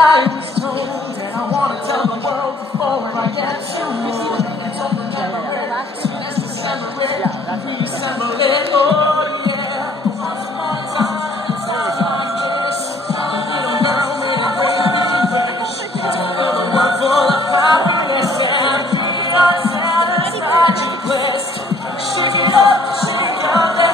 I was told, and I want to tell the world before I get you. It's even temporary, it's December, we December, it.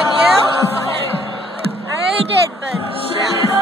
Haven't you? I did, but.